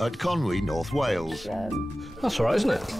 at Conwy, North Wales. That's all right, isn't it?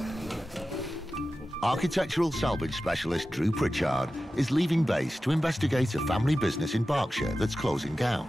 Architectural salvage specialist Drew Pritchard is leaving base to investigate a family business in Berkshire that's closing down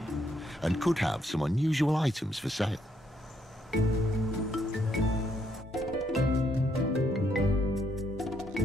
and could have some unusual items for sale.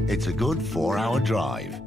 It's a good four-hour drive.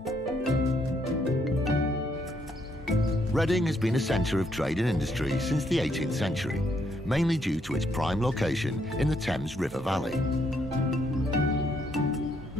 Reading has been a centre of trade and industry since the 18th century, mainly due to its prime location in the Thames River Valley.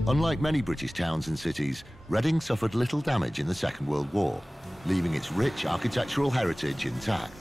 Unlike many British towns and cities, Reading suffered little damage in the Second World War, leaving its rich architectural heritage intact.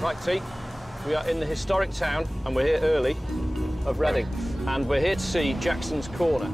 Right, T, we are in the historic town, and we're here early, of Reading. And we're here to see Jackson's Corner,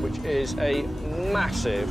which is a massive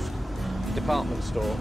department store.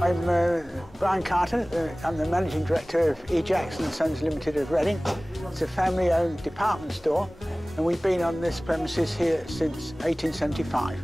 I'm uh, Brian Carter. Uh, I'm the managing director of E. Jackson Sons Limited of Reading. It's a family-owned department store, and we've been on this premises here since 1875.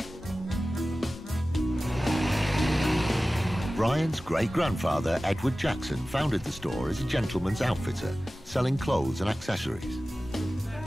Brian's great-grandfather, Edward Jackson, founded the store as a gentleman's outfitter, selling clothes and accessories.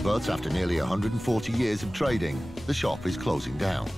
But after nearly 140 years of trading, the shop is closing down.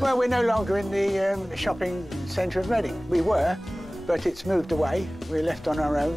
Well, we're no longer in the um, shopping centre of Reading. We were, but it's moved away. We're left on our own.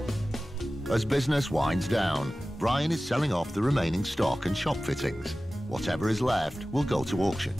As business winds down, Brian is selling off the remaining stock and shop fittings. Whatever is left will go to auction.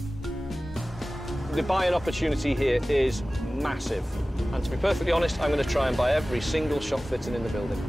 The buying opportunity here is massive. And to be perfectly honest, I'm going to try and buy every single shop fitting in the building.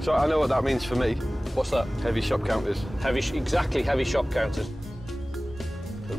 So I know what that means for me. What's that? Heavy shop counters. Heavy, sh- exactly, heavy shop counters.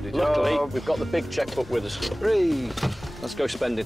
Lovely Luckily, job. we've got the big checkbook with us. Three. Let's go spending.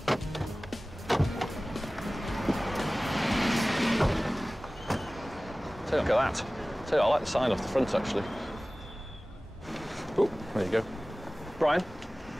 Tell you, look at that. Tell you, I like the sign off the front, actually. Oh, there you go. Brian,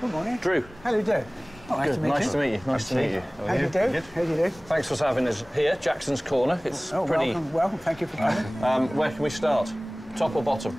Good morning. Drew. Hello, Joe. Oh, nice Good, to meet nice you. to meet you. Nice to meet you. How do you do? How do you do? Thanks for having us here, Jackson's Corner. It's Oh, pretty. welcome, welcome. Thank you for coming. Um, where can we start? Top or bottom?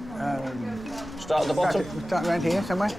Start at the Start, bottom. it- start around here somewhere.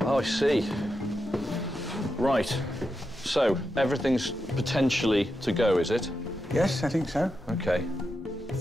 Oh, I see. Right. So everything's potentially to go, is it? Yes, I think so. Okay.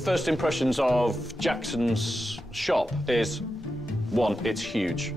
First impressions of Jackson's shop is one, it's huge.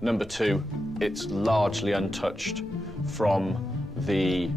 Number two, it's largely untouched from the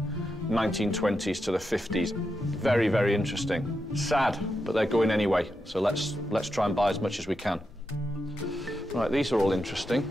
1920s to the 50s. Very, very interesting. Sad, but they're going anyway. So let's let's try and buy as much as we can. Right, these are all interesting.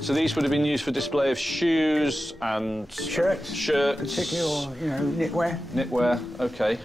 So these would have been used for display of shoes and Shirts. shirts, Particularly, you know, knitwear. knitwear. Okay,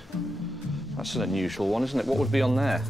that's an unusual one, isn't it? What would be on there?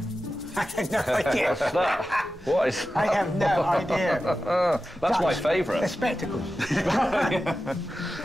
I have no idea. What's That what is? I have no idea. That's my They're favourite. spectacles.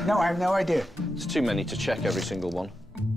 no, I have no idea. It's too many to check every single one.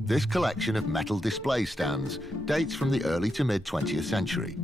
This collection of metal display stands dates from the early to mid 20th century.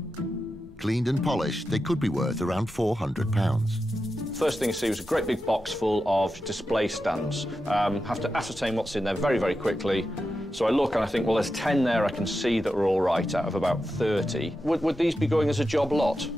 Cleaned and polished, they could be worth around £400. First thing you see was a great big box full of display stands. Um, have to ascertain what's in there very, very quickly. So I look and I think, well, there's 10 there I can see that are all right out of about 30. Would, would these be going as a job lot?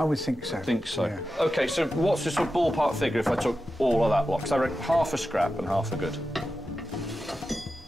I would think so. I think so. Yeah. Okay, so what's the sort of ballpark figure if I took all of that lot? Because I reckon half a scrap and half a good.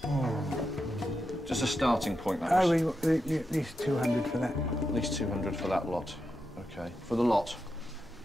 Oh. Just a starting point, that Oh, was. we, we, at least 200 for that. At least 200 for that lot. Okay, for the lot,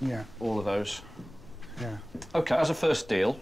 Yeah, all of those. yeah. Okay, as a first deal,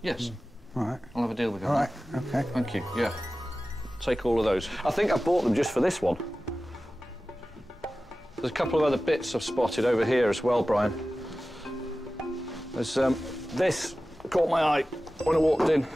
yes, hmm. All right. I'll have a deal with you. All on right, that. okay. Thank you, yeah. Take all of those. I think I bought them just for this one. There's a couple of other bits I've spotted over here as well, Brian. There's um, this caught my eye when I walked in.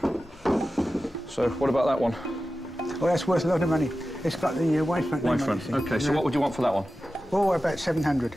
So what about that one? Well, that's worth a lot of money. It's got the uh, wide front. name on. Okay, so Yeah. what would you want for that one? Oh, about 700.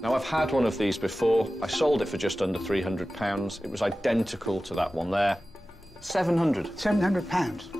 Now, I've had one of these before. I sold it for just under £300. It was identical to that one there. 700 700 pounds.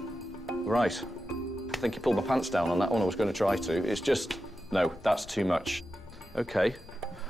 Right. I think you pulled my pants down on that one. I was going to try to. It's just, no, that's too much. OK.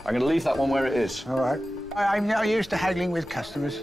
I'm going to leave that one where it is. All right. I, I'm not used to haggling with customers.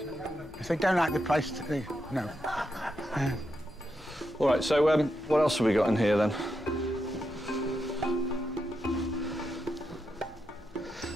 If they don't like the price, they, no. All right, so um, what else have we got in here then?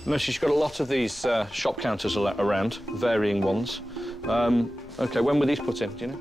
No, she's got a lot of these uh, shop counters around, varying ones. Um, okay, when were these put in? Do you know?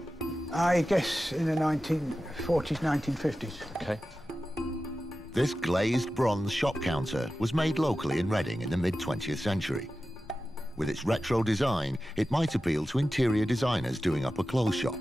I guess in the 1940s, 1950s. Okay. This glazed bronze shop counter was made locally in Reading in the mid-20th century. With its retro design, it might appeal to interior designers doing up a clothes shop.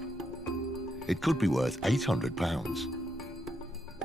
It could be worth £800.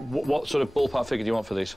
What, what sort of ballpark figure do you want for these?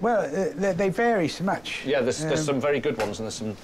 Well, uh, they, they vary so much. Yeah, there's, there's Um, some very good ones and there's some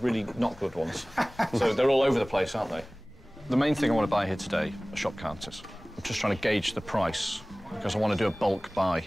really not good ones. so they're all over the place, aren't they? The main thing I want to buy here today are shop counters. I'm just trying to gauge the price because I want to do a bulk buy.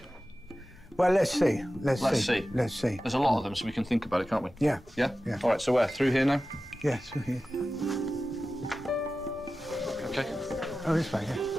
Well, let's see. Let's, Let's see. see. Let's see. There's a lot of them, so we can think about it, can't we? Yeah. Yeah? Yeah. All right, so where? Through here now? Yes. here. Okay. Oh, this way. Yeah.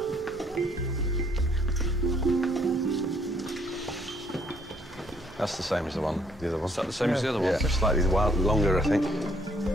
That's the same as the one, the other one. Is that the same as the other one? Yeah, slightly wi- longer, I think.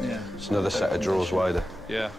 Yeah. It's another set of drawers wider. Yeah.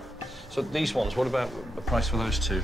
So these ones, what about the price for those two?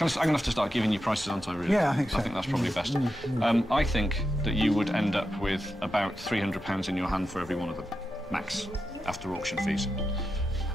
I, am going to have to start giving you prices, aren't I, really? Yeah, I think so. I think that's probably best. Um, I think that you would end up with about £300 in your hand for every one of them, max, after auction fees.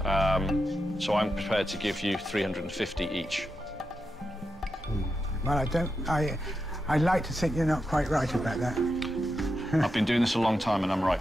Um, so I'm prepared to give you 350 each. Well, I don't. I. I'd like to think you're not quite right about that. I've been doing this a long time and I'm right.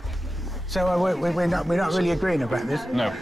So uh, we're, we're not. We're not really agreeing about this. No.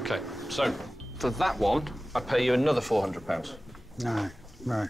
Okay, so for that one, I pay you another £400. No. Right.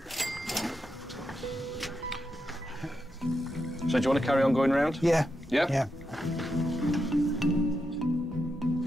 So do you want to carry on going around? Yeah. Yeah? Yeah.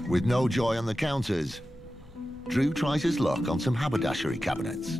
With no joy on the counters, Drew tries his luck on some haberdashery cabinets.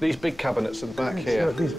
These big cabinets at the back here, these-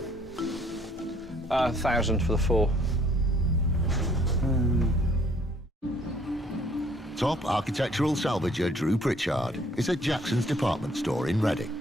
a thousand for the four. Hmm. Top architectural salvager Drew Pritchard is at Jackson's department store in Reading.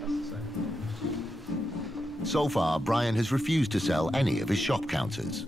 So far, Brian has refused to sell any of his shop counters,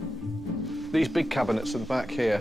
These big cabinets at the back here.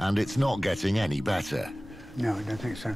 and it's not getting any better. No, I don't think so.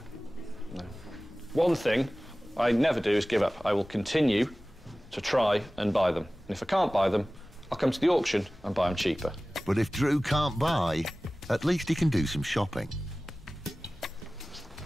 No. One thing I never do is give up. I will continue to try and buy them. And if I can't buy them, I'll come to the auction and buy them cheaper. But if Drew can't buy, at least he can do some shopping.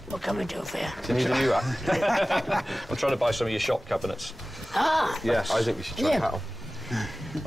What can we do for you? Do you need a new hat? I'm trying to buy some of your shop cabinets. Ah, Yes. I think you should try Yeah. Cattle.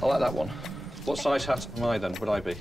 I like that one. What size hat am I then? Would I be?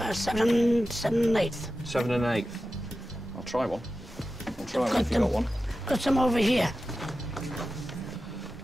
uh, seven, seven and eighth. Seven and an eighth. I'll try one. I'll try Got if you them. got one. Got some over here.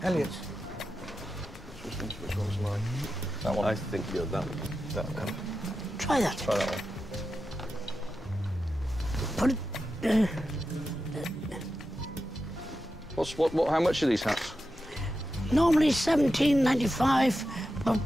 Elliot. Which one's mine? That one. I think you're that, that one. Try that. Try that one. Put it. Uh, What's what, what? How much are these hats? normally seventeen ninety five, but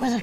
with a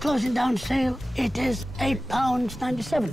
closing down sale, it is eight pounds ninety seven,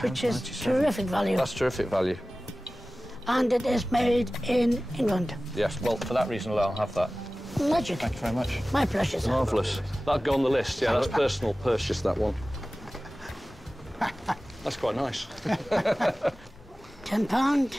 which is £8.97. terrific value, That's terrific value. And it is made in England. Yes. Well, for that reason, I'll have that. Magic. Thank you very much. My pleasure. sir. Marvellous. That'd go on the list. Yeah, that's personal purchase, that one. That's quite nice. Ten pound.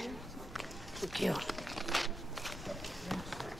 Thank you.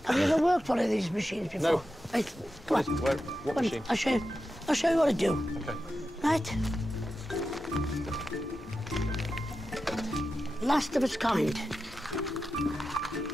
Have you ever worked one of these machines before? No. Right. Come on. Where, what Come on, machine? I'll show you. I'll show you what to do. Okay. Right. Last of its kind.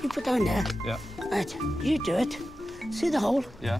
You put down there. Yeah. Right. You do it. See the hole? Yeah.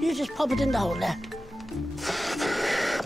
You just pop it in the hole there.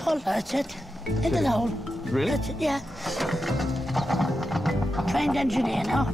Pull, that's it. Into the hole. Really? That's it, yeah. Trained engineer now.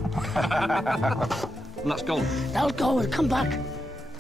And that's gone. That'll go It'll come back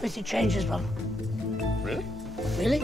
with the change as well. Really? Really?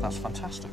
That's fantastic.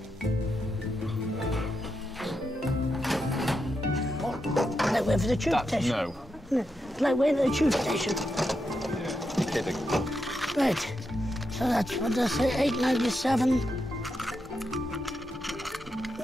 Like wait for the tube That's station. no. No. Like waiting at the tube station. You're kidding. Right. So that's what I say, eight ninety seven.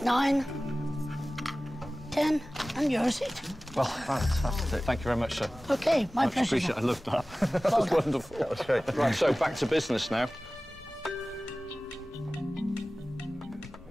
Nine. Ten. And your receipt. Well, fantastic. Thank you very much, sir. Okay, my Much pleasure. appreciated. I loved that. that Well was done. wonderful. That's great. Right, so back to business now.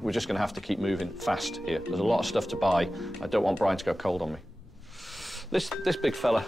We're just going to have to keep moving fast here. There's a lot of stuff to buy. I don't want Brian to go cold on me. This this big fella.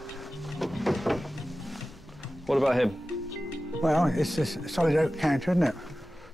What about him? Well, it's a s- solid oak counter, isn't it?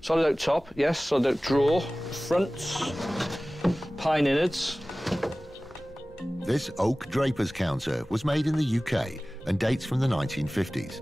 Solid oak top, yes. Solid oak drawer, fronts, pine innards. This oak draper's counter was made in the UK and dates from the 1950s.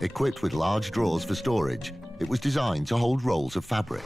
Equipped with large drawers for storage, it was designed to hold rolls of fabric.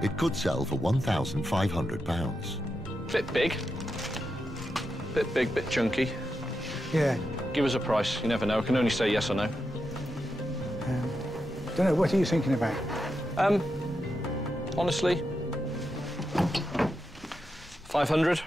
It could sell for £1,500. Bit big. Bit big, bit chunky. Yeah. Give us a price. You never know. I can only say yes or no. Don't know, what are you thinking about? Um, Honestly, 500.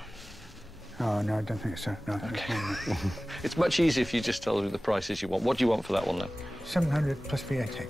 Oh, no, I don't think so. No, okay. It's much easier if you just tell me the prices you want. What do you want for that one then? 700 plus VAT.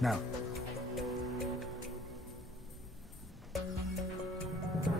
No.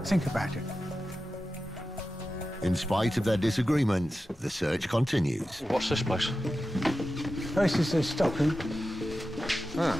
Think about it. In spite of their disagreements, the search continues. What's this place? Oh, this is the stockroom. Ah.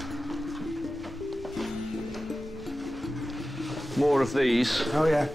More of these. Oh, yeah.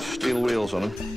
Steel wheels on them.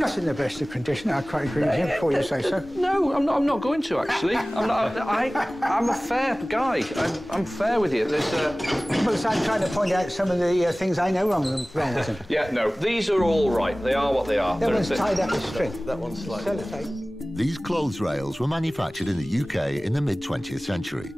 Not in the best of condition. I quite agree with you before you say so. No, I'm not. I'm not going to actually. I'm not. I. I'm a fair guy. I'm, I'm fair with you. There's. Uh, But I'm trying to point out some of the uh, things I know wrong with them. Wrong with them. yeah. No. These are all right. They are what they are. That They're- one's they're- tied up with string. That one's slightly. Sellotape. These clothes rails were manufactured in the UK in the mid 20th century.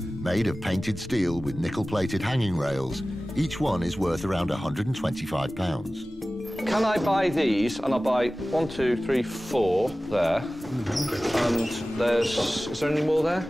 Made of painted steel with nickel plated hanging rails, each one is worth around £125. Can I buy these? And I'll buy one, two, three, four there. And there's. Is there any more there?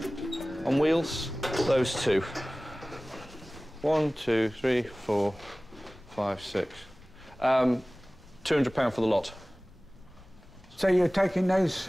On wheels? Those two. One, two, three, four, five, six. Um, two hundred pound for the lot. So you're taking those,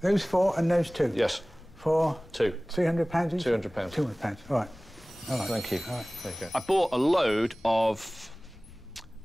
those four and those two? Yes, For two. 300 pounds each? 200 pounds. 200 pounds, all right. All right. Thank you. All right. There you go. I bought a load of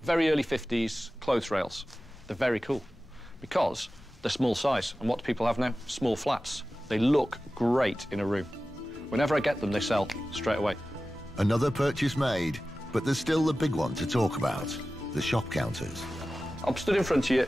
very early 50s clothes rails. They're very cool because they're small size. And what do people have now? Small flats. They look great in a room. Whenever I get them, they sell straight away. Another purchase made, but there's still the big one to talk about the shop counters. I'm stood in front of you,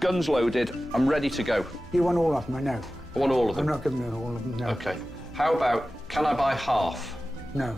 guns loaded, I'm ready to go. You want all of them, I know. I want all of them? I'm not giving you all of them, no. Okay. How about, can I buy half? No,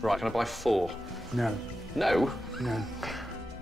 Right, can I buy four? no, No. no.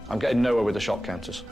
I'm getting nowhere with the shop counters.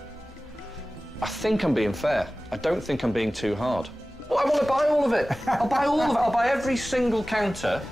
I think I'm being fair. I don't think I'm being too hard. Well, I want to buy all of it. I'll buy all of it. I'll buy every single counter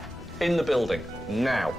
in the building now.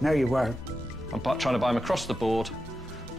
No, you won't. I'm trying to buy them across the board.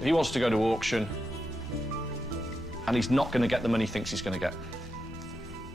He wants to go to auction, and he's not going to get the money he thinks he's going to get.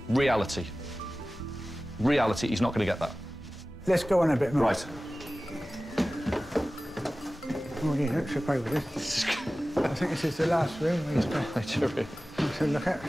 Reality. Reality, he's not going to get that. Let's go on a bit more. Right. Oh, yeah, let's look over this. I think this is the last room we used to, to look at.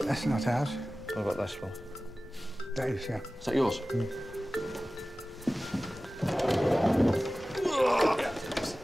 That's not ours. What about this one? That is, yeah. Is that yours?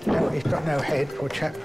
No, he's got no head, poor chap.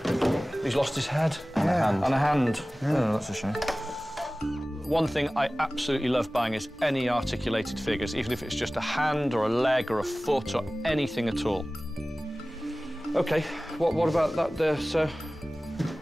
He's lost his head. And a hand. And a hand. Oh, that's a shame. One thing I absolutely love buying is any articulated figures, even if it's just a hand or a leg or a foot or anything at all. OK, what, what about that there, sir?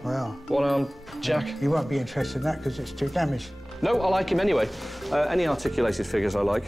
Well, One-armed Jack? you won't be interested in that because it's too damaged. No, I like him anyway. Uh, any articulated figures I like.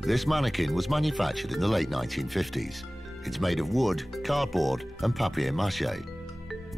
This mannequin was manufactured in the late 1950s. It's made of wood, cardboard, and papier mache.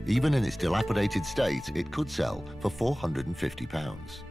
Even in its dilapidated state, it could sell for £450.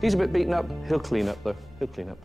He's a bit beaten up. He'll clean up, though. He'll clean up.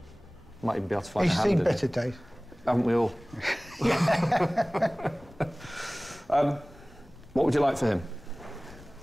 Might even be able to find He's a hand He's seen better days. Haven't we all? um, what would you like for him?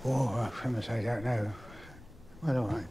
Oh, I promise I don't know. Well, all right.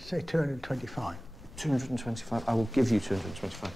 Say 225. 225. I will give you 225.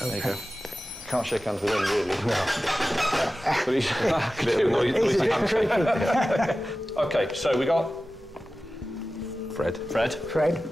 There you Okay. go. Can't shake hands with him, really. but he's Bit of a noisy- He's a noisy bit handshake. creepy. Okay, so we got Fred. Fred. Fred.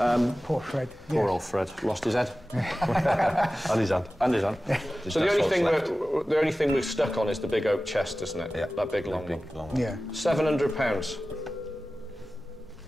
Um, poor Fred. Poor yes. old Fred. Lost his head. And his hand. And his hand. so the only thing left. we're, the only thing we're stuck on is the big oak chest, isn't it? Yeah. That big long one. Big, long one. Yeah. Seven hundred pounds.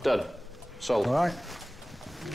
Done. Sold. All right.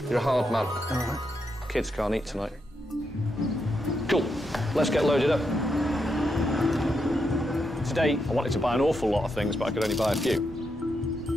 You're a hard man. All right. Kids can't eat tonight. Cool. Let's get loaded up. Today, I wanted to buy an awful lot of things, but I could only buy a few.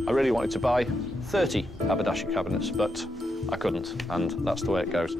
I really wanted to buy 30 haberdasher cabinets, but I couldn't, and that's the way it goes.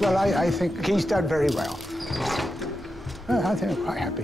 Well, I, I think he's done very well. Uh, I think I'm quite happy.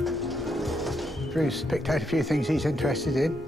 Drew's picked out a few things he's interested in.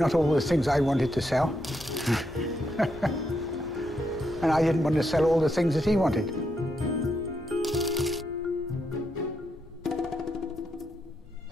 Not all the things I wanted to sell. and I didn't want to sell all the things that he wanted.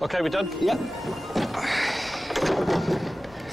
Okay, we're done? Yep.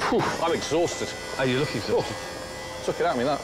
Whew, I'm exhausted. Are you looking for? Oh, took it out of me, that.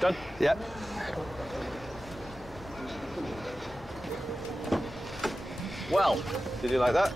Done? Yep. Well, Did you like that?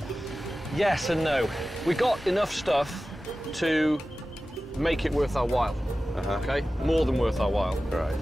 yes and no. We got enough stuff to make it worth our while. Uh-huh. Okay? More than worth our while. Right.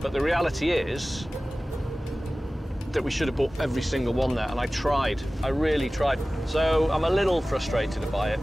But the reality is that we should have bought every single one there, and I tried. I really tried. So I'm a little frustrated by it.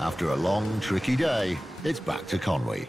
After a long, tricky day, it's back to Conwy.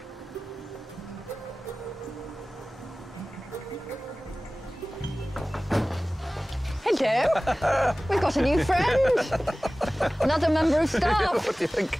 Hello. We've got a new friend. Another member of staff. What do you think?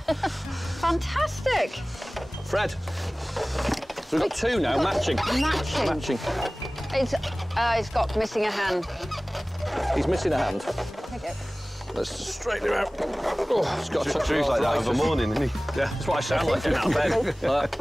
Fantastic. Fred. So we've got two now, matching. Matching. Matching. It's, uh, it's got missing a hand. He's missing a hand. Okay. Let's just straighten him out. Oh, he's got a touch Drew's like that of a morning, isn't he? Yeah, that's what I sound like getting out of bed. Like.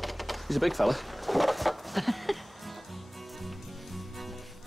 He's a big fella.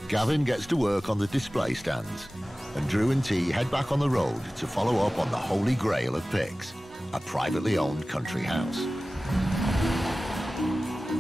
Gavin gets to work on the display stands, and Drew and T head back on the road to follow up on the holy grail of pigs, a privately owned country house.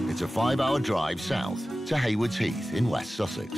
It's a five-hour drive south to Haywards Heath in West Sussex.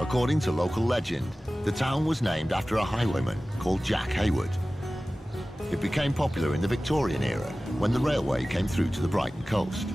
According to local legend, the town was named after a highwayman called Jack Hayward. It became popular in the Victorian era when the railway came through to the Brighton coast.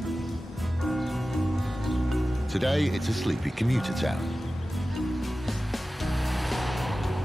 Today, it's a sleepy commuter town.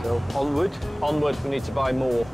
So onward. Onward, we need to buy more.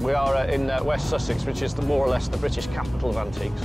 We are uh, in uh, West Sussex, which is the, more or less the British capital of antiques.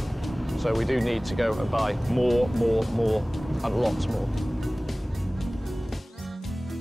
So we do need to go and buy more, more, more, and lots more.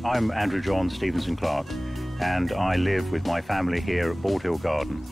I'm Andrew John Stephenson Clarke, and I live with my family here at Borde Hill Garden.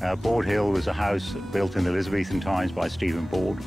Uh, Borde Hill was a house built in the Elizabethan times by Stephen Borde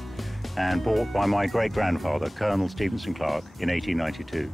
and bought by my great grandfather, Colonel Stephenson Clarke, in 1892.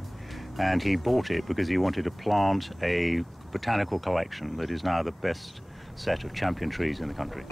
And he bought it because he wanted to plant a botanical collection that is now the best set of champion trees in the country.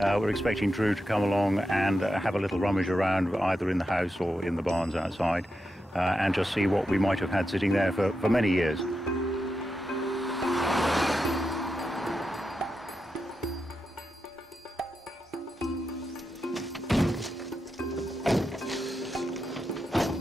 Uh, we're expecting Drew to come along and uh, have a little rummage around either in the house or in the barns outside uh, and just see what we might have had sitting there for, for many years.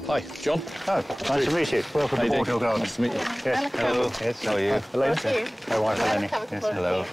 Hi, John. Oh, nice to meet you. Welcome How to you Borde Hill doing? Garden. Nice to meet you. Yes. Hello. Yes. How are you? Hello. you. My wife, Eleni. Have a Yes. couple. Hello.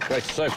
Great. So,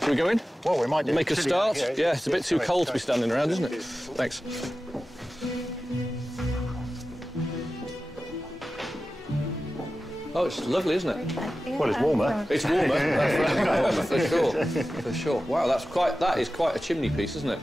should we go in? Well, we might do Make a Should we- start? yeah, Yeah, it's a bit too sorry, cold to be sorry. standing around, isn't it? Thanks. Oh, it's lovely, isn't it? Well, it's warmer. It's warmer. That's right. for sure. For sure. Wow, that's quite. That is quite a chimney piece, isn't it?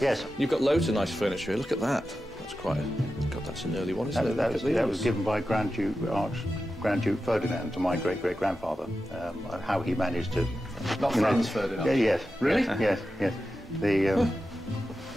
Yes. You've got loads of nice furniture here. Look at that. That's quite. A, God, that's an early one, isn't That, it? that was, that was given by Grand Duke, Arch, Grand Duke Ferdinand to my great great grandfather. Um, how he managed to. Not you Franz Ferdinand. Yeah, yes. Really? Yes. Yes. The. Um,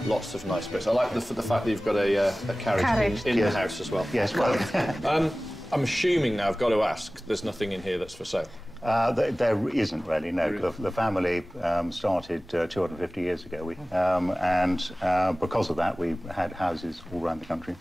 Lots of nice bits. I like the, the fact that you've got a, uh, a carriage, Carriage. in Yes. the house as well. yes. Well. Um, I'm assuming now I've got to ask. There's nothing in here that's for sale. Uh, there, there isn't really, no. The, the family um, started uh, 250 years ago, we, um, and uh, because of that, we had houses all around the country.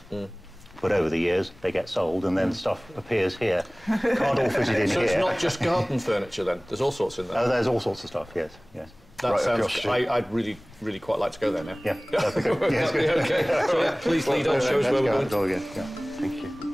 But over the years, they get sold, and then stuff appears here. Can't all fit it in So here. it's not just garden furniture then. There's all sorts in there. Oh, there's all sorts of stuff. Yes, yes. that right sounds. I, I'd really, really quite like to go there now. Yeah, that'd be good. Yes, good. okay. So yeah, please lead on. Show us where we're going. again. Yeah. Thank you.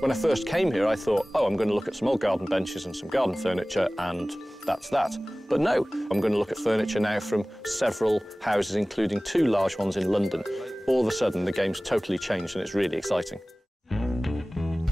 When I first came here, I thought, oh, I'm going to look at some old garden benches and some garden furniture, and that's that. But no, I'm going to look at furniture now from several houses, including two large ones in London. All of a sudden, the game's totally changed, and it's really exciting.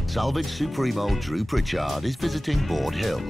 Salvage Supremo Drew Pritchard is visiting Borde Hill,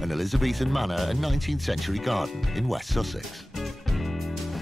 an Elizabethan manor and 19th century garden in West Sussex.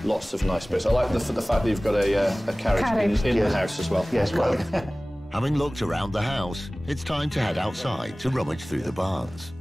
Lots of nice bits. I like the, the fact that you've got a, uh, a carriage, Carriage. in, in Yes. the house as well. Yes, well. Having looked around the house, it's time to head outside to rummage through the barns.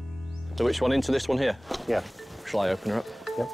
So which one into this one here? Yeah. Shall I open her up? Yep.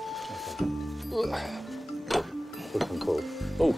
Good and cool. Oh,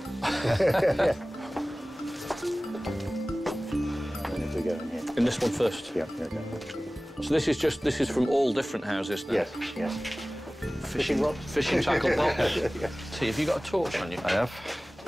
And if we go in here. in this one first. Yeah, there we go. So this is just this is from all different houses now. Yes, yes. Fishing rods. Fishing tackle box. T, have you got a torch on you? I have.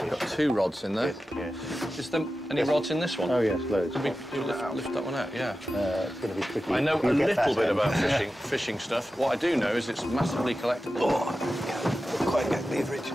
You've got two rods in there. Yes. Is there any rods in this one? Oh, yes, loads. Could we you lift, lift that one out? Yeah. Uh, it's going to be tricky. I know You a little bit in. about fishing fishing stuff. What I do know is it's massively collectible. Oh, Quite get leverage.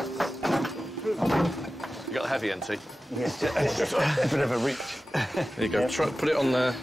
you got the heavy NT. Yes. Bit of a reach. There you go. Try, put it on the.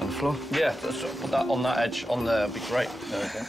On the floor. Yeah, that's, put that on that edge on there. Would be great. okay.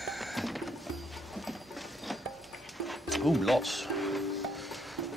Ooh, lots.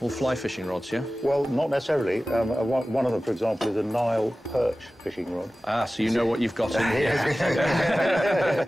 All fly fishing rods, yeah. Well, not necessarily. Um, uh, one one of them, for example, is a Nile perch fishing rod. Ah, so you know what you've got in here.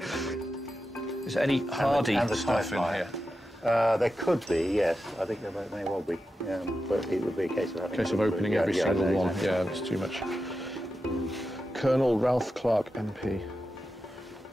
Is there any hardy and the stuff in tie here? Uh, there could be, yes. I think there may, may well be. Um, but it would be a case of having... Case of opening every Yeah, single yeah, one. exactly. Yeah, that's too much. Colonel Ralph Clarke, MP.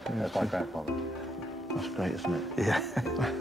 That's my grandfather. That's great, isn't it? Yeah.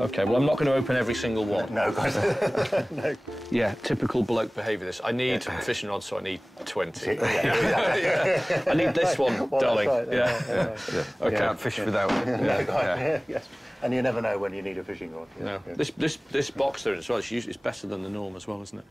okay, well, I'm not going to open every single one. No, course. no. Yeah, typical bloke behaviour. This. I need fishing rods, so I need 20. Yeah. I need this one, Well, darling. right, yeah. right, yeah. Okay. Can't fish without it. No, yes. And you never know when you need a fishing rod. Yeah, No. yeah. This this this box there as well. It's usually it's better than the norm as well, isn't it?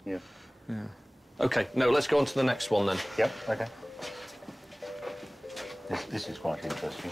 Yeah. Okay. No, let's go on to the next one then. Yep, okay. This, this is quite interesting.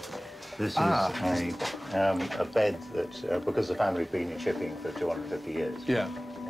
This Ah. is a, um, a bed that, uh, because the family's been in shipping for 250 years, Yeah.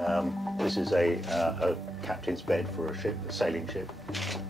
um, this is a, uh, a captain's bed for a ship, a sailing ship.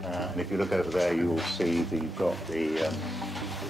Uh, and if you look over there, you will see that you've got the, um,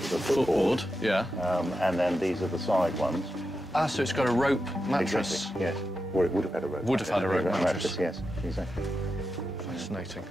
the footboard, Footboard. Yeah. um, and then these are the side ones. Ah, so it's got a rope mattress. Exactly, yes. Or it would have had a rope. Would have had a rope mattress. Yes, exactly. Fascinating.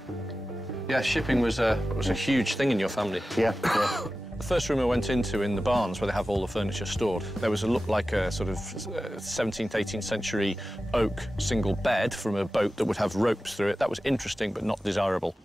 Yeah, shipping was a was a huge thing in your family. Yeah, yeah. The first room I went into in the barns where they have all the furniture stored, there was a look like a sort of uh, 17th, 18th century oak single bed from a boat that would have ropes through it. That was interesting but not desirable.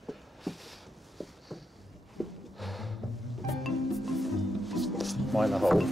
Mine the hole.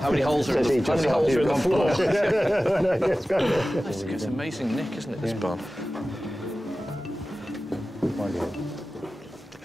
How many holes are in the, how many holes are in the floor? yes, go ahead. It's, it's amazing nick, isn't it, this barn?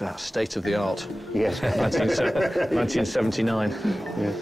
Mind you. Look at that, state of the art. Yes. 1979. yeah.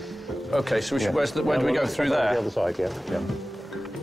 OK, so we should, where's the, where do we go through there? The other side, yeah. yeah.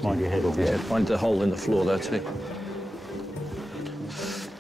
Mind your head on Yeah, yeah. find the hole in the floor there too.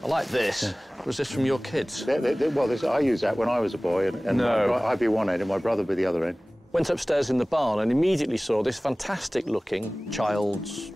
I like this. Was this from your kids? They- they- they- well, this, I used that when I was a boy, and, and No. my bro- I'd be one end and my brother would be the other end. Went upstairs in the barn and immediately saw this fantastic looking child's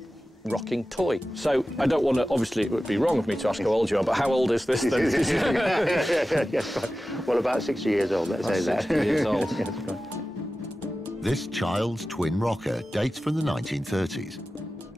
rocking toy. So I don't want to, obviously it would be wrong of me to ask how old you are, but how old is this then? yes, right. Well, about 60 years old, let's say that. 60 years old. This child's twin rocker dates from the 1930s.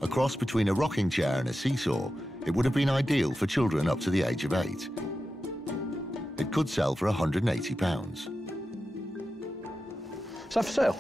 A cross between a rocking chair and a seesaw, it would have been ideal for children up to the age of eight. It could sell for £180. Is that for sale?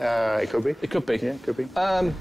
Uh, it could be. It could be. Yeah, it could be. Um,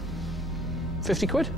50 quid?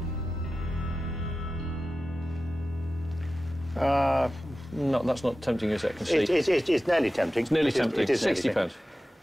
Uh, No, that's not tempting, is it? I can see. it, it, it, it's nearly tempting. It's nearly It is- tempting. It is nearly 60 tempting.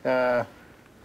pounds.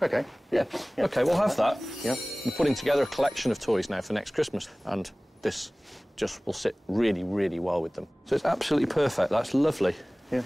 Uh, okay. Yeah. yeah. OK, we'll have that. Yeah. I'm putting together a collection of toys now for next Christmas, and this just will sit really, really well with them. So it's absolutely perfect. That's lovely. Yeah.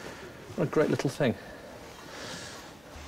What a great little thing.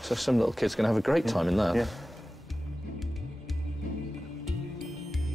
So some little kid's going to have a great time in that. Yeah.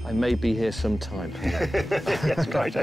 I may be here sometime. That's great.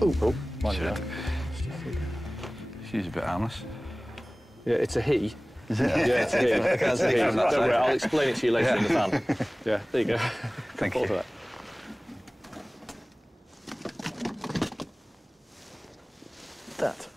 oh, oh, mind you. She's a bit harmless. yeah, it's a he. Is it? Yeah, it's a he. That's a he. Don't worry, I'll explain it to you later in the van. Yeah, there you go. Thank you. that. That.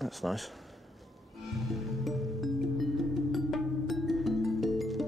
That's nice.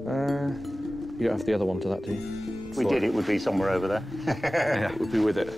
Uh, you don't have the other one to that, do you? We did, it would be somewhere over there. yeah, It would be with it.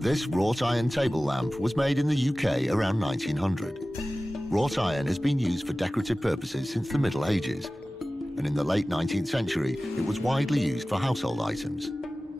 This wrought iron table lamp was made in the UK around 1900. Wrought iron has been used for decorative purposes since the Middle Ages, and in the late 19th century, it was widely used for household items.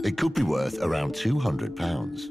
It could be worth around 200 pounds.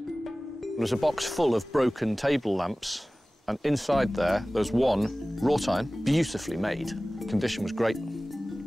There was a box full of broken table lamps, and inside there, there was one wrought iron, beautifully made. Condition was great.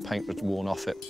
Paint was worn off it,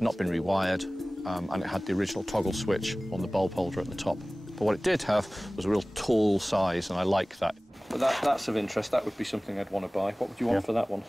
not been rewired, um, and it had the original toggle switch on the bulb holder at the top. But what it did have was a real tall size, and I like that. But that, that's of interest. That would be something I'd want to buy. What would you want Yeah. for that one?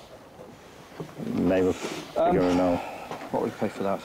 Name of figure and now. What would you pay for that?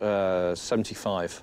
Uh, 75.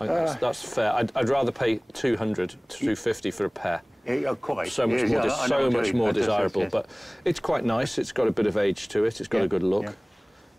I think that's, uh, that's fair. I'd, I'd rather pay 200 to 250 for a pair. Yeah, quite. So much Yeah, more, yeah, so much more desirable. yes. But it's quite nice. It's got a bit of age to it. It's got a good look.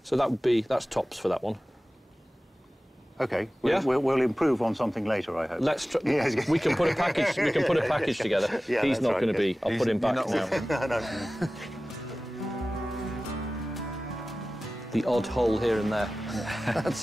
So that would be that's tops for that one. Okay, we'll, Yeah? we'll, we'll improve on something later, I hope. Let's. Tr- Yes. we can put a package. We can put a package together. Yeah, He's not right, going to yes. be. I'll put him back now. no, no. The odd hole here and there.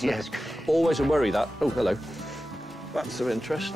yes. Always a worry that. Oh, hello. That's of interest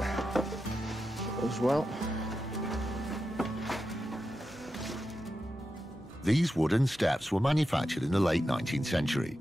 as well. These wooden steps were manufactured in the late 19th century.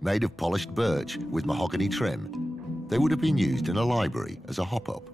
Made of polished birch with mahogany trim, they would have been used in a library as a hop-up.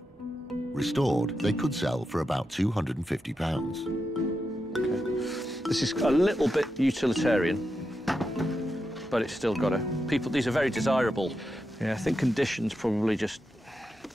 Restored, they could sell for about 250 pounds. This is a little bit utilitarian, but it's still got a. People, these are very desirable. Yeah, I think conditions probably just,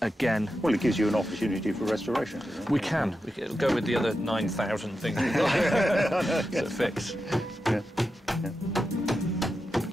again, Well, it gives you an opportunity for restoration. we can. We can go with the other 9,000 things we've got to fix. Yeah.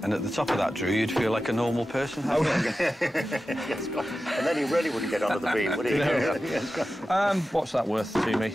And at the top of that, Drew, you'd feel like a normal person. having it. yes, God. And then he really wouldn't get under the beam, would he? Yes, God. Um, what's that worth to me?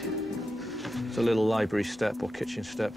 It's a little library step or kitchen step.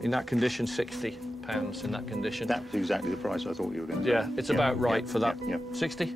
In that condition, 60 pounds in that condition. That's exactly the price I thought you were going to say. yeah, it's about right yeah, for that. Yeah, 60? yeah.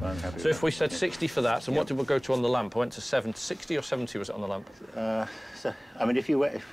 yeah I'm happy So if we said 60 for that, and what did we go to on the lamp? I went to 7, 60 or 70 was it on the lamp? Uh, so, I mean, if you, went- if,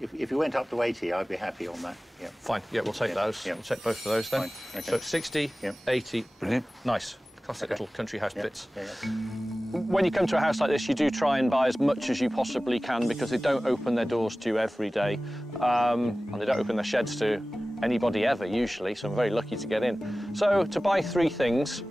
if, if you went up to 80, I'd be happy on that. Yeah. Fine, yeah, we'll take Yeah, those. yeah. We'll take both of those then. Fine, okay. So 60, Yeah. 80. Brilliant. Nice. Classic Okay. little country house Yeah, bits. yeah, yeah. When you come to a house like this, you do try and buy as much as you possibly can because they don't open their doors to you every day. Um, and they don't open their sheds to anybody ever, usually, so I'm very lucky to get in. So to buy three things,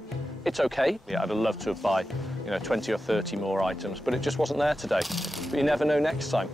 it's okay. Yeah, I'd have loved to have buy, you know, 20 or 30 more items, but it just wasn't there today. But you never know next time.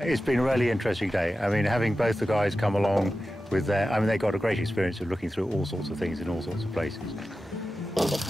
It's been a really interesting day. I mean, having both the guys come along with their, I mean, they got a great experience of looking through all sorts of things in all sorts of places.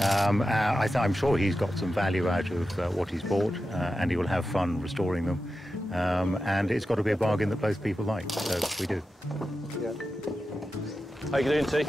Um, uh, I th- I'm sure he's got some value out of uh, what he's bought, uh, and he will have fun restoring them. Um, and it's got to be a bargain that both people like, so we do. Yeah. How you doing, T?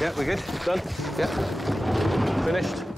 Yeah, we're good. Done? Yeah. Finished?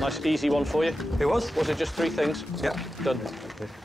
Nice, easy one for you. It was. Was it just three things? Yeah. Done.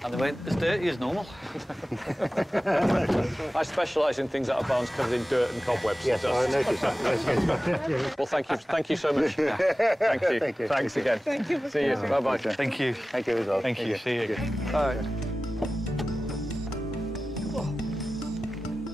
And they went as dirty as normal. I specialise in things that are barns covered in dirt and cobwebs. and dust. noticed that. Yes, yes. Well, thank you, thank you so much. Thank you. Thank you. Thanks again. Thank you. See you. Bye bye. Thank you. Thank you as well. Thank you. See you again. All right.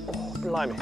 Oh, blimey.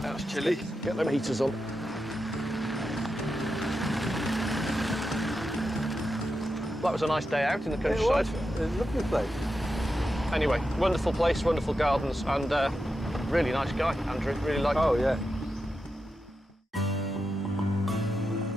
That's chilly. Get them heaters on. That was a nice day out in the countryside. a lovely place. Anyway, wonderful place, wonderful gardens, and uh, really nice guy, Andrew. Really like. Oh, yeah.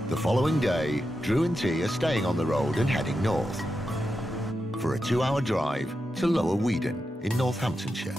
The following day, Drew and T are staying on the road and heading north for a two-hour drive to Lower Weedon in Northamptonshire.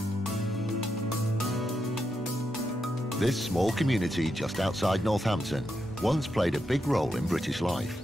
This small community just outside Northampton once played a big role in British life.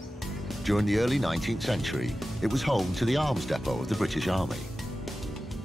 During the early 19th century, it was home to the arms depot of the British Army.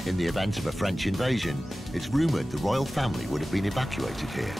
In the event of a French invasion, it's rumoured the royal family would have been evacuated here.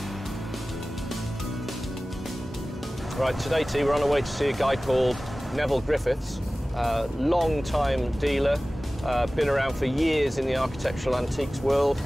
Right, today, T, we're on our way to see a guy called Neville Griffiths, uh, long-time dealer, uh, been around for years in the architectural antiques world.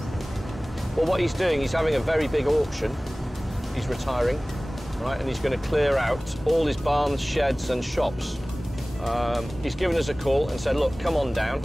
Well, what he's doing, he's having a very big auction. He's retiring, right, and he's going to clear out all his barns, sheds, and shops. Um, he's given us a call and said, look, come on down,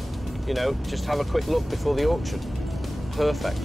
you know, just have a quick look before the auction. Perfect.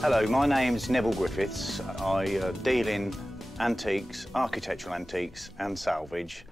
Hello, my name's Neville Griffiths. I uh, deal in antiques, architectural antiques and salvage.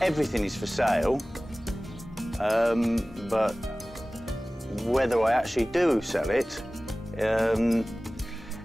Everything is for sale Um, but whether I actually do sell it, um,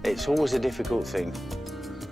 it's always a difficult thing.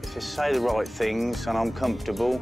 If I say the right things and I'm comfortable,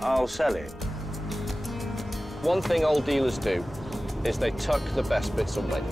I'll sell it. One thing old dealers do is they tuck the best bits away.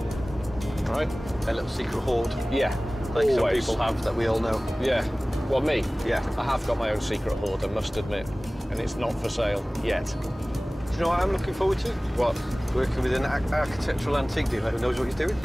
Right? A little secret hoard, Yeah. like some always. people have that we all know. Yeah. Well, me? Yeah. I have got my own secret hoard, I must admit. And it's not for sale yet. Do you know what I'm looking forward to? What? Working with an architectural antique dealer who knows what he's doing.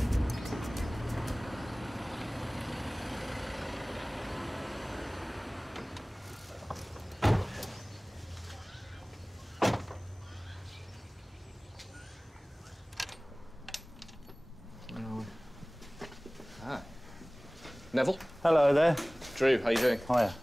Neville? Hello there. Drew, how are you doing? Hiya.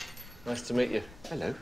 Nice to meet you. Hello.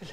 Hello.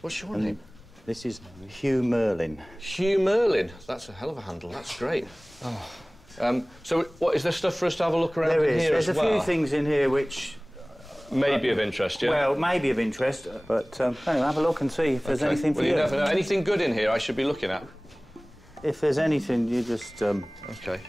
What's your name? This is Hugh Merlin. Hugh Merlin. That's a hell of a handle. That's great. Um, so, what is there stuff for us to have a look around There in is. here There's as a well? few things in here which, Maybe of interest, yeah. well, may be of interest, but um, anyway, have a look and see if there's Okay. anything for well, you you. never know. Anything good in here I should be looking at? If there's anything, you just. Um, Okay.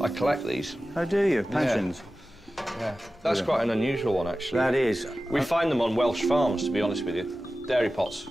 I collect these. how do you? Pancheons. Yeah. That's quite an unusual one, actually. That is. We find them on Welsh farms, to be honest with you. Dairy pots.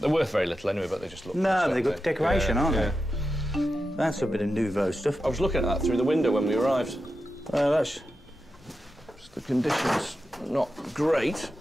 They're worth very little anyway, but they just look No, nice, they're don't good they? decoration, Yeah, aren't yeah. they? That's a bit of nouveau stuff. I was looking at that through the window when we arrived. Uh, that's. The conditions not great,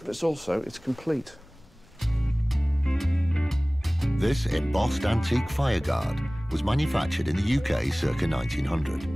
but it's also it's complete. This embossed antique fireguard was manufactured in the UK circa 1900.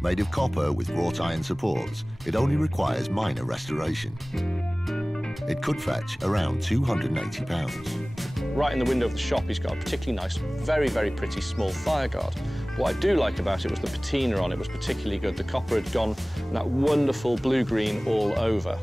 Made of copper with wrought iron supports, it only requires minor restoration. It could fetch around £280. Right in the window of the shop, he's got a particularly nice, very, very pretty small fireguard. What I do like about it was the patina on it was particularly good. The copper had gone that wonderful blue-green all over.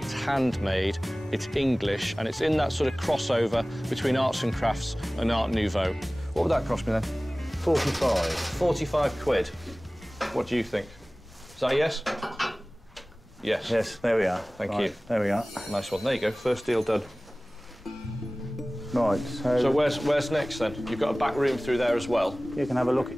It's handmade, it's English, and it's in that sort of crossover between arts and crafts and Art Nouveau. What would that cost me then? 45. 45 quid. What do you think? Is that a yes? Yes. Yes, there we are. Thank Right, you. There we are. Nice one. There you go. First deal done. Right, so, So where's where's next then? You've got a back room through there as well. you can have a look.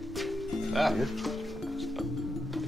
Ah.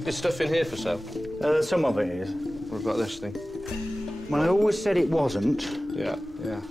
There's stuff in here for sale. Uh, some of it is. What about this thing? Well, I always said it wasn't, Yeah, yeah.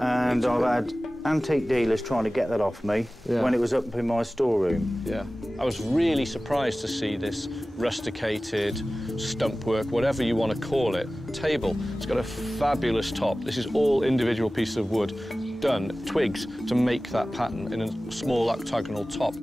and I've had antique dealers trying to get that off me Yeah. when it was up in my storeroom. Yeah. I was really surprised to see this rusticated stump work, whatever you want to call it, table. It's got a fabulous top. This is all individual pieces of wood done, twigs, to make that pattern in a small octagonal top.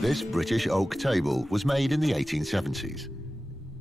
This British oak table was made in the 1870s.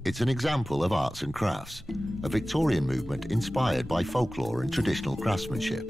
It's an example of arts and crafts, a Victorian movement inspired by folklore and traditional craftsmanship.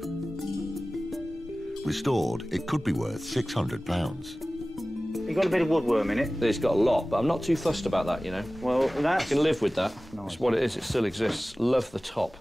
Restored, it could be worth £600. You got a bit of woodworm in it. It's got a lot, but I'm not too fussed about that, you know. Well, I that's can live with that. Nice. It's what it is. It still exists. Love the top.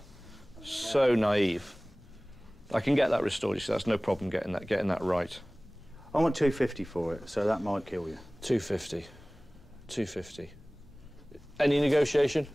So naive. I can get that restored. You see, that's no problem getting that getting that right. I want 250 for it, so that might kill you. 250. 250. Any negotiation?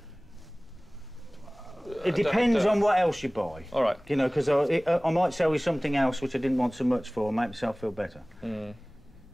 It depends on what else you buy. All right. You know, because I, I might sell you something else which I didn't want so much for, make myself feel better. Hmm.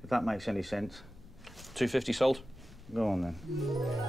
If that makes any sense. 250 sold? Go on then.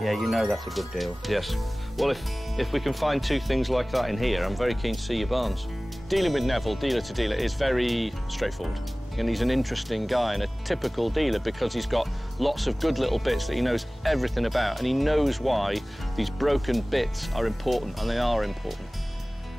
Yeah, you know that's a good deal. Yes. Well, if if we can find two things like that in here, I'm very keen to see your barns. Dealing with Neville, dealer to dealer, is very straightforward. And he's an interesting guy and a typical dealer because he's got lots of good little bits that he knows everything about and he knows why these broken bits are important, and they are important.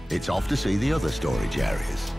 It's off to see the other storage areas.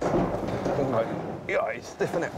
Right. Yeah, it's stiff, isn't it?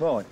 Right.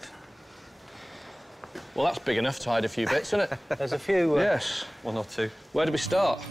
Well, that's big enough to hide a few bits, isn't it? There's a few. Uh, yes. One or two. Where do we start?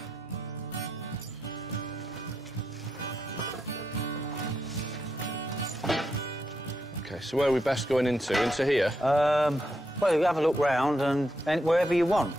So where are we best going into? Into here? Um, well, you have a look round and, and wherever you want.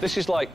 This is like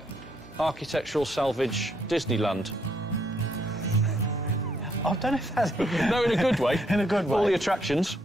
architectural salvage Disneyland. I don't know if that's... No, in a good way. In a good way. All the attractions.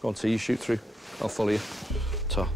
Go on, T, you shoot through. I'll follow you. Ta.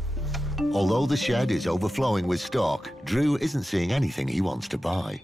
Although the shed is overflowing with stock, Drew isn't seeing anything he wants to buy.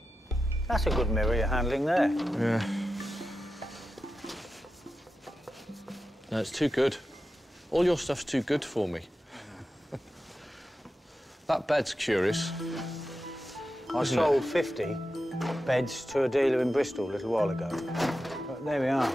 That's a good mirror you're handling there. Yeah. No, it's too good. All your stuff's too good for me. that bed's curious. I Isn't sold it? 50 beds to a dealer in Bristol a little while ago. But there we are.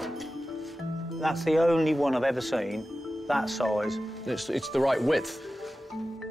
That's the only one I've ever seen that size. It's, it's the right width.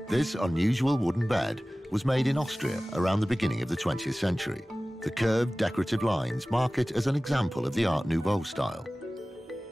This unusual wooden bed was made in Austria around the beginning of the 20th century. The curved decorative lines mark it as an example of the Art Nouveau style.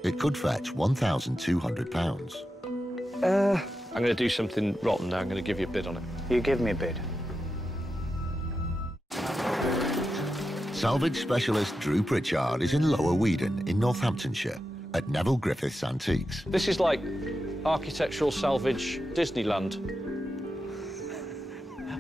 It could fetch £1,200. I'm going to do something rotten now. I'm going to give you a bid on it. You give me a bid. Salvage specialist Drew Pritchard is in Lower Weedon in Northamptonshire at Neville Griffiths Antiques. This is like architectural salvage Disneyland.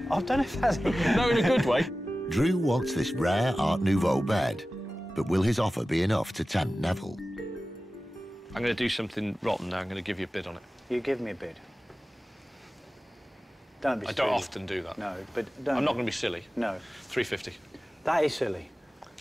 I don't know if that's... No, in a good way. Drew wants this rare Art Nouveau bed, but will his offer be enough to tempt Neville? I'm going to do something rotten now. I'm going to give you a bid on it. You give me a bid. Don't be I don't often do that. No, but don't... I'm not going to be silly. No. 350. That is silly.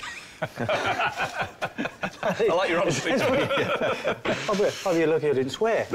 I like your honesty. I'll be, I'll be lucky I didn't swear.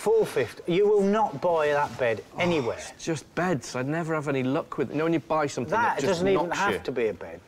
450. You will not buy that bed oh, anywhere. It's just beds. I'd never have any luck with it. You know, when you buy something that, that just doesn't even have you. to be a bed.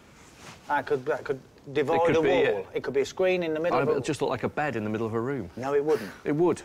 That could, that could divide could a wall. a- It could be a screen in the middle Oh, of but a... it'd just look like a bed in the middle of a room. No, it wouldn't. It would.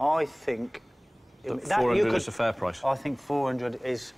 I think... That- you 400 could- is a fair price. I think 400 is...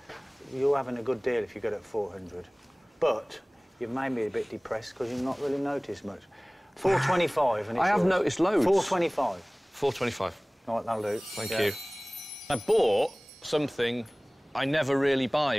You're having a good deal if you get it at 400. But you've made me a bit depressed because you've not really noticed much. 425 and it's I have yours. noticed loads. 425. 425. Right, that'll do. Thank Yeah. you. I bought something I never really buy.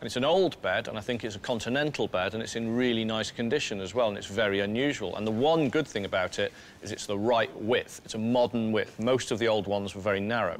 And it's an old bed, and I think it's a continental bed, and it's in really nice condition as well, and it's very unusual. And the one good thing about it is it's the right width. It's a modern width. Most of the old ones were very narrow.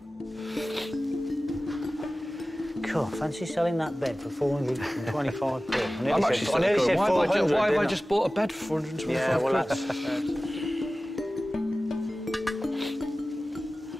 Cool. Fancy selling that bed for 425 quid? I nearly I'm said- actually I nearly said why, have I, 400, just, why have I just bought a bed for 425 Yeah, well, that's...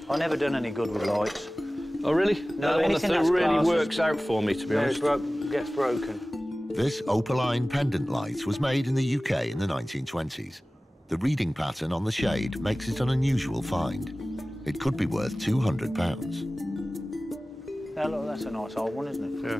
I've never done any good with lights. Oh, really? No, one anything that really glass is- works out for me, to be Yeah, honest. it bro gets broken. This opaline pendant light was made in the UK in the 1920s. The reeding pattern on the shade makes it an unusual find. It could be worth £200. Yeah, look, that's a nice old one, isn't it? Yeah.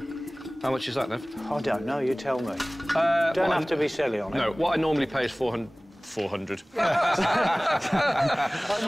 How much is that, Nev? I don't know, you tell me. Uh, Don't have I- to be silly on it. No, what I normally pay is 400. 400.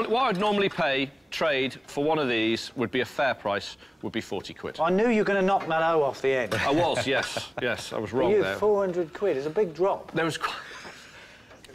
what I'd normally pay trade for one of these would be a fair price, would be 40 quid. I knew you were going to knock that O off the end. I was, yes, yes, I was wrong you, there. 400 quid is a big drop. There was quite...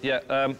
Yeah, um...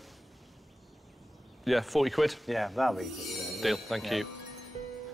Yeah, 40 quid. Yeah, that'll be good. Deal, thank you.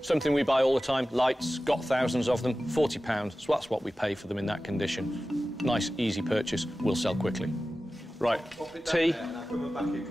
Something we buy all the time, lights, got thousands of them, 40 pounds. So that's what we pay for them in that condition. Nice, easy purchase, we'll sell quickly. Right, T,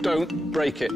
don't break it.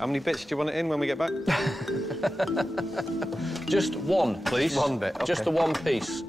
How many bits do you want it in when we get back? Just one, please. Just one bit, Just the one piece.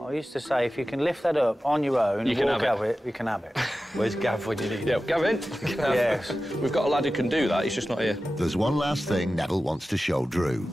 I used to say if you can lift that up on your own You can walk have out with it, you can have it. Where's Gav when you need Yeah, Gavin. yes. We've got a lad who can do that, he's just not here. There's one last thing Neville wants to show Drew.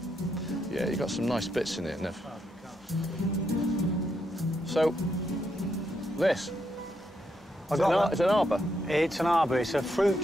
Yeah, you've got some nice bits in it, Nev. So, this. I Is it, got an, is an arbour? It's an arbour. It's a fruit,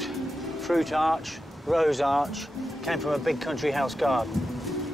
fruit arch, rose arch. Came from a big country house garden.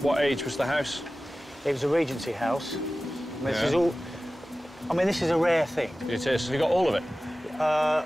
What age was the house? It was a Regency house. I mean, This is all. I mean, this is a rare thing. It is. Have you got all of it? Uh,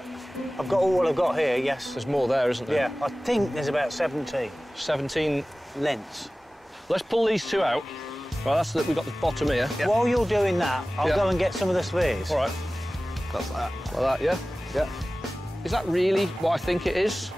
I've got all what I've got here. Yes. There's more there, isn't there? Yeah. I think there's about 17 17. lengths. Let's pull these two out. Right, that's that. We've got the bottom here. While you're doing that, I'll Yeah. go and get some of the spheres. All right. That's that. Like that, yeah? Yeah. Is that really what I think it is?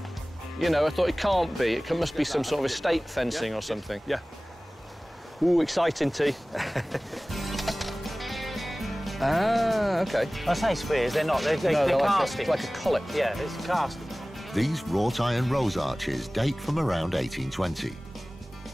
You know, I thought it can't be. It can- must be some sort of estate fencing or something. Yeah. Ooh, exciting T. ah, okay. I say spheres. They're not. They're, they, No, they're they're like a, castings. like a collet. Yeah, it's casting. These wrought iron rose arches date from around 1820.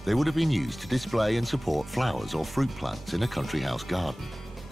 They would have been used to display and support flowers or fruit plants in a country house garden.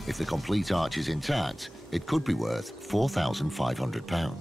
If the complete arch is intact, it could be worth £4,500.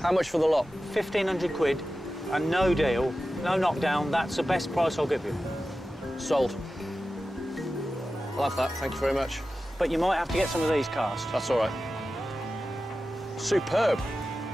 How much for the lot? 1,500 quid and no deal, no knockdown. That's the best price I'll give you. Sold. I'll that, thank you very much. But you might have to get some of these cast. That's all right. Superb.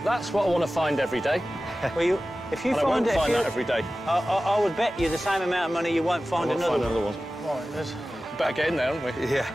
That's what I want to find every day. well, you, if you and find I won't it, if find you- that every day. I, I, I would bet you the same amount of money you won't find I won't another find one. another one. Right, there's- Better get in there, haven't we? Yeah.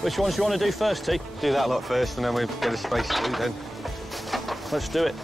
Which ones do you want to do first, T? Do that lot first, and then we get a space to do then. Let's do it.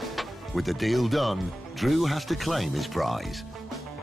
With the deal done, Drew has to claim his prize.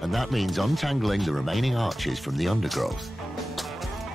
And that means untangling the remaining arches from the undergrowth.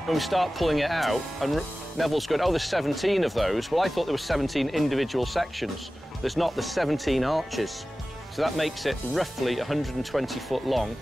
When we start pulling it out, and R- Neville's going, oh, there's 17 of those. Well, I thought there were 17 individual sections. There's not the 17 arches. So that makes it roughly 120 foot long.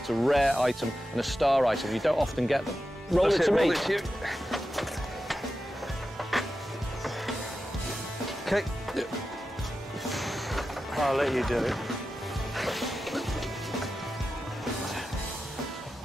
It's a rare item and a star item. You don't often get them. Roll That's it to roll me. it to you. Okay. I'll let you do it.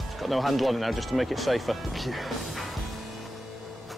It's got no handle on it now, just to make it safer.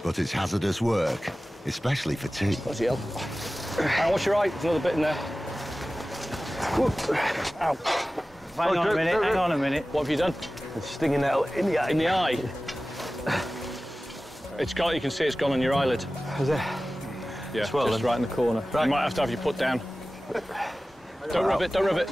But it's hazardous work, especially for T. Bloody hell. Aaron, what's your eye? There's another bit in there. Ow. Oh, hang on a minute, hang on a minute. What have you done? Stinging nail in the eye. In the eye. It's got, you can see it's gone on your eyelid. Is it? Yeah, Swollen. just right in the corner. Right. You might have to have you put down. Don't rub it, don't rub it.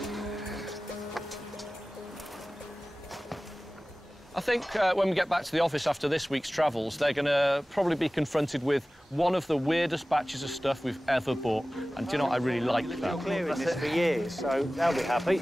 I think uh, when we get back to the office after this week's travels, they're going to probably be confronted with one of the weirdest batches of stuff we've ever bought. And do you know what? I really like that. Clearing this for years, so they'll be happy.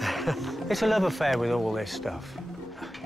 it's a love affair with all this stuff.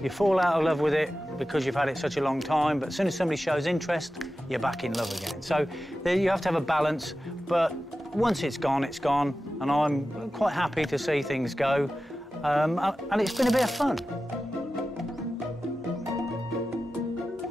You fall out of love with it because you've had it such a long time, but as soon as somebody shows interest, you're back in love again. So you have to have a balance, but once it's gone, it's gone, and I'm quite happy to see things go. Um, and it's been a bit of fun.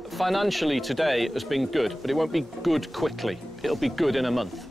Financially today has been good, but it won't be good quickly. It'll be good in a month.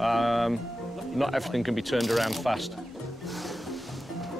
Um, not everything can be turned around fast.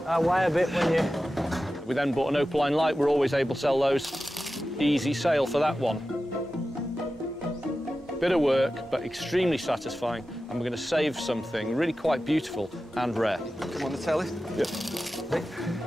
Uh, weigh a bit when you... We then bought an Opaline Light. We're always able to sell those. Easy sale for that one. Bit of work, but extremely satisfying. And we're going to save something really quite beautiful and rare. Come on the telly. Yep.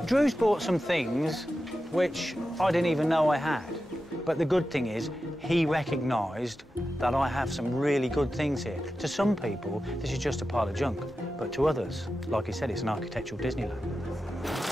Drew's bought some things which I didn't even know I had. But the good thing is, he recognised that I have some really good things here. To some people, this is just a pile of junk. But to others, like he said, it's an architectural Disneyland.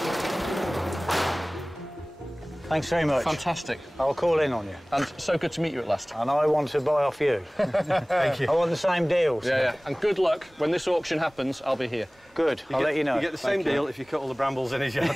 Thanks very much. Fantastic. I'll call in on you. And so good to meet you at last. And I want to buy off you. Thank you. I want the same deals. Yeah, yeah. And good luck. When this auction happens, I'll be here. Good. I'll get, let you know. You get the same Thank you. deal if you cut all the brambles in his yard.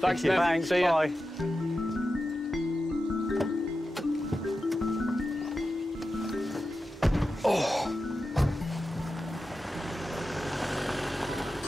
Thanks, Nev. Thanks. See ya. Bye.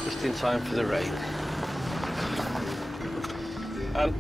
Just in time for the rain. Um,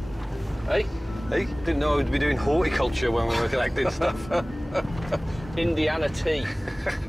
hey, Hey, didn't know we'd be doing horticulture when we were collecting stuff. Indiana T.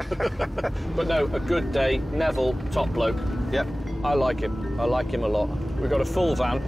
but no, a good day. Neville, top bloke. yep. I like him. I like him a lot. We've got a full van.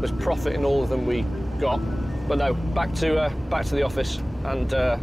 There's profit in all of them we got. But no, back to uh, back to the office and uh,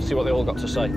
see what they all got to say.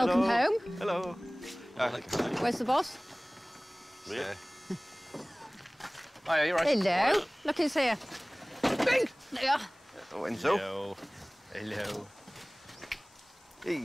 Welcome Hello. home. Hello. Where's the boss? yeah. Hiya, you right? Hello. Look who's here. Bing! There. Oh, Enzo. Hello. Hello. Hey.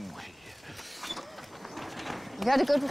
You had a good,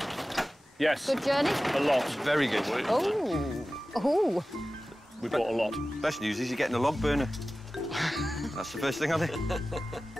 Yes, good journey? a lot. Very good. Oh. Oh. We bought a lot. Best news is you're getting a log burner. That's the first thing I did.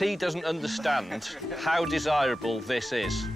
T doesn't understand how desirable this is.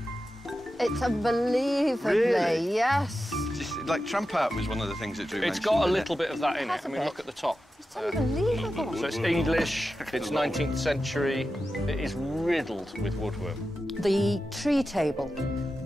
It's unbelievably, Really? yes. Just, like tramp art was one of the things that Drew It's mentioned, got a didn't little bit of that in it. Has I a mean, bit. look at the top. It's unbelievable. So it's English, it's 19th century, it is riddled with woodworm. The tree table,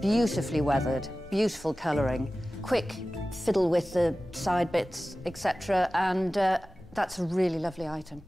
beautifully weathered, beautiful colouring, quick fiddle with the side bits, etc. And uh, that's a really lovely item.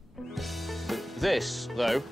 This, though,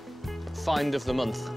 find of the month.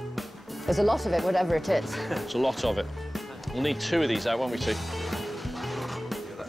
There's a lot of it, whatever it is. There's a lot of it. We'll need two of these out, won't we, T?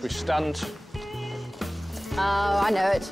We stand, Oh, I know it.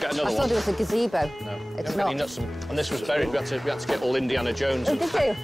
get another I one. thought it was a gazebo. No, It's not. nuts and, and this was buried. We had to we had to get all Indiana Jones Oh, did you?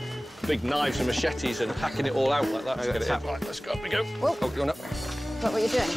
big knives and machetes and hacking it all out like that to get it in. Right, let's go. Up we go. Whoa. Oh, you're not. Is that what you're doing?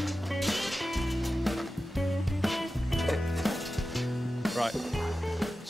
Right.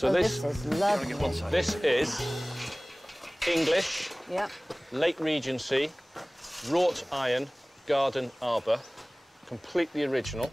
So Oh, this this is lovely. this is English Yeah. Lake Regency wrought iron garden arbor, completely original.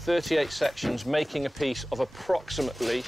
38 sections, making a piece of approximately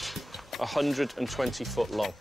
120 foot long.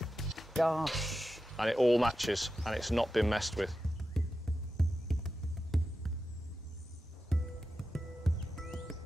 Gosh. and it all matches and it's not been messed with.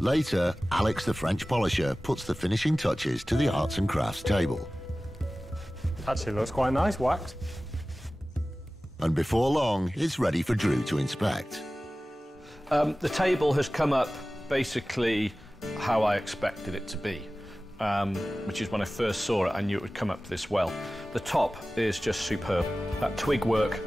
Later, Alex the French polisher puts the finishing touches to the arts and crafts table. Actually looks quite nice, wax. And before long, it's ready for Drew to inspect. Um, the table has come up basically how I expected it to be, um, which is when I first saw it, I knew it would come up this well. The top is just superb. That twig work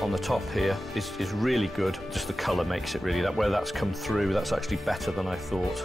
on the top here is, is really good. Just the colour makes it really, that where that's come through, that's actually better than I thought.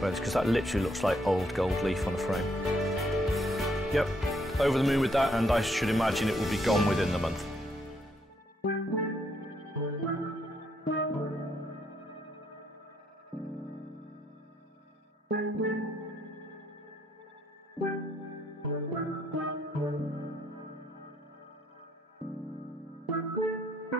Because that literally looks like old gold leaf on a frame. Yep, over the moon with that, and I should imagine it will be gone within the month.